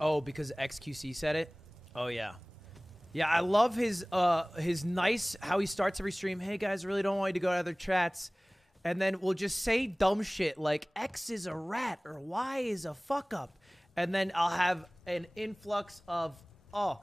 Oh, because XQC said it. Oh yeah, yeah. I love his uh his nice how he starts every stream. Hey guys, really don't want you to go to other chats, and then we'll just say dumb shit like X is a rat or Y is a fuck up, and then I'll have an influx of oh,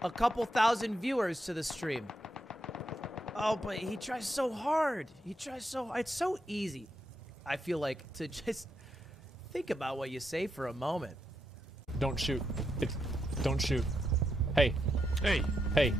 a couple thousand viewers to the stream. Oh, but he tries so hard. He tries so. It's so easy. I feel like to just think about what you say for a moment. Don't shoot. It's, don't shoot. Hey. Hey. Hey.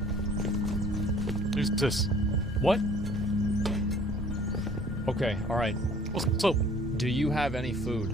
Who's this? What? Okay, alright. What's up? Do you have any food?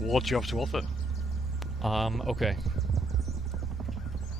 What do you have to offer? Um, okay.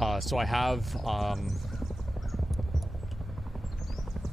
Uh, so I have, um...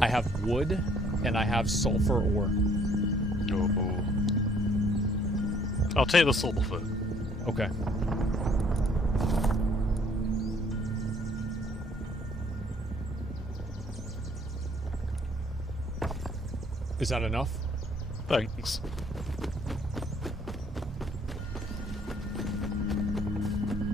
I have wood, and I have sulfur ore. Oh. I'll take the sulfur. Okay. Is that enough? Thanks.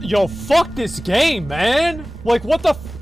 Yo, fuck this game, man! Like, what the f-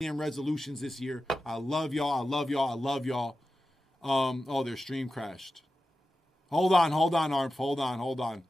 damn resolutions this year. I love y'all. I love y'all. I love y'all. Um, oh, their stream crashed. Hold on, hold on, Arm. Hold on, hold on.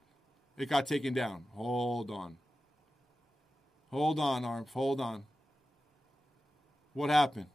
It got taken down. Hold on. Hold on, Arm. Hold on. What happened?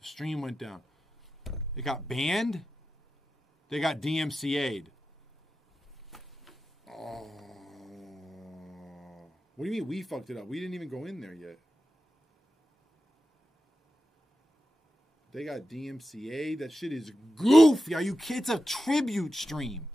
The stream went down. It got banned? They got DMCA'd. Oh. What do you mean we fucked it up? We didn't even go in there yet. They got DMCA. That shit is goofy. Are you kids? A tribute stream.